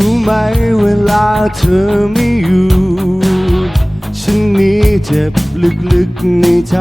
รู้ไหมเวลาเธอไม่อยู่ ฉันนี้เจ็บลึกๆในใจ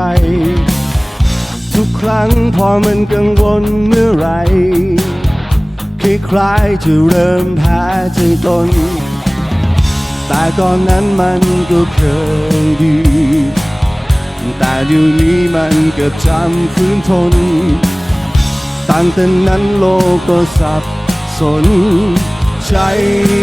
ทุกครั้งพอมันกังวลเมื่อไรคล้ายๆจะเริ่มแพ้ใจตน แต่ตอนนั้นมันก็เคยดี แต่เดี๋ยวนี้มันก็จำคืนทน ตั้งแต่นั้นโลกก็สับสน ใจ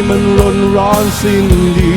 มันร้นร้อนสิ้นดี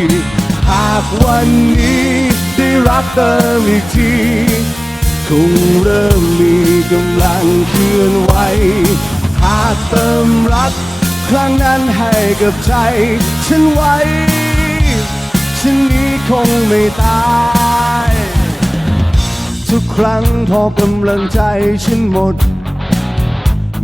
หากวันนี้ได้รักเติมอีกทีคงเริ่มมีกำลังเคลื่อนไหวหากเติมรัก ครั้งนั้นให้กับใจ ฉันไว้ ฉันนี้คงไม่ตาย ทุกครั้งพอกำลังใจฉันหมด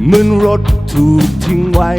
เหมือนรถถูกทิ้งไว้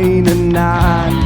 นาน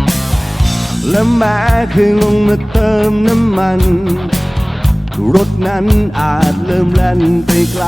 และแม้เคยลงมาเติมน้ำมัน รถนั้นอาจเริ่มแล่นไปไกล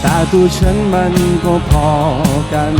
แต่ตัวฉันมันก็พอกัน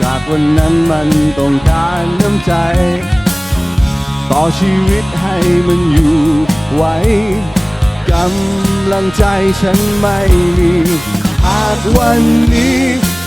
จากวันนั้นมันต้องการน้ำใจ ต่อชีวิตให้มันอยู่ไว้กำลังใจฉันไม่มี หากวันนี้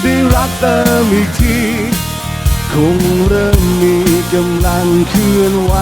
ได้รักเติมอีกที คงเริ่มมีกำลังเคลื่อนไหว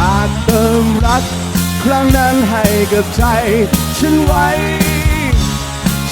หากเติมรัก ครั้งนั้นให้กับใจ ฉันไว้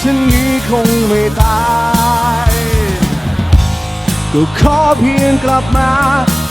ฉันนี้คงไม่ตายก็ขอเพียงกลับมา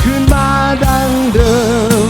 คืนมาดังเดิม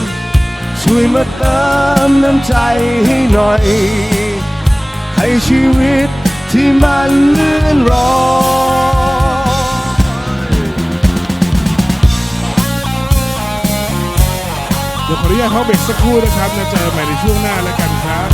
ช่วยมาเติมน้ำใจให้หน่อย ให้ชีวิตที่มันเลื่อนรอย ญาตเข้าเบรกสักครู่นะครับจะเจอใหม่ในช่วงหน้าแล้วกันครับ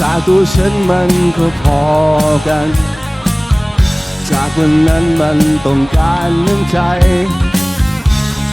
ต่ตัวฉันมันก็พอกัน จากวันนั้นมันต้องการน้ำใจ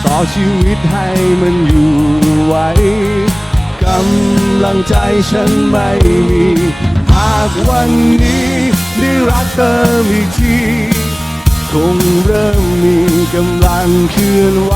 ต่อชีวิตให้มันอยู่ไว้กำลังใจฉันไม่มี วันนี้ได้รักเติมอีกทีคงเริ่มมีกำลังเคลื่อนไหว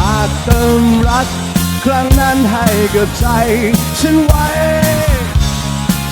หากเติมรัก ครั้งนั้นให้กับใจ ฉันไว้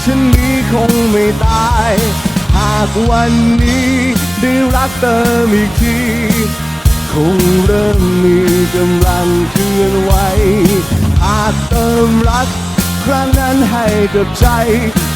ฉันนี้คงไม่ตาย หากวันนี้ได้รักเติมอีกทีคงเริ่มมีกำลังเคลื่อนไหวหากเติมรัก ครั้งนั้นให้กับใจ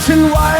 ฉันไว้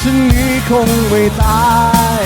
ฉันนี้คงไม่ตาย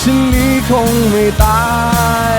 ฉันนี้คงไม่ตาย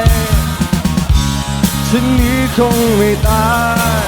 ฉันนี้คงไม่ตาย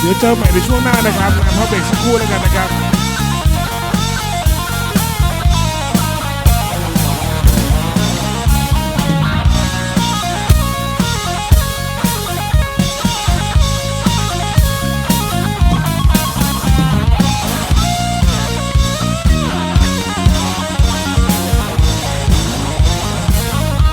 เดี๋ยวเจอใหม่ในช่วงหน้านะครับงานเข้าเบรกสักครู่แล้วกันนะครับ